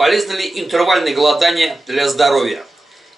Полезно ли интервальное голодание для здоровья?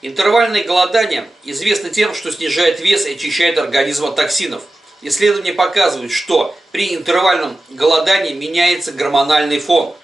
Интервальное голодание известно тем, что снижает вес и очищает организм от токсинов. Исследования показывают, что при интервальном голодании меняется гормональный фон,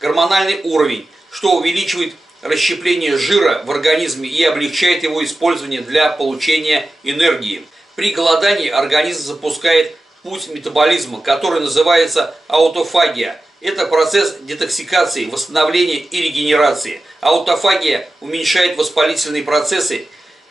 гормональный уровень, что увеличивает расщепление жира в организме и облегчает его использование для получения энергии. При голодании организм запускает путь метаболизма, который называется аутофагия. Это процесс детоксикации, восстановления и регенерации. Аутофагия уменьшает воспалительные процессы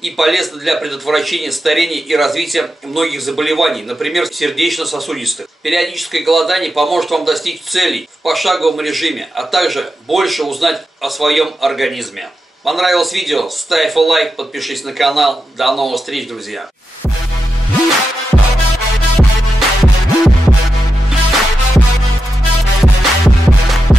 и полезна для предотвращения старения и развития многих заболеваний, например, сердечно-сосудистых. Периодическое голодание поможет вам достичь целей в пошаговом режиме, а также больше узнать о своем организме. Понравилось видео? Ставь лайк, подпишись на канал. До новых встреч, друзья!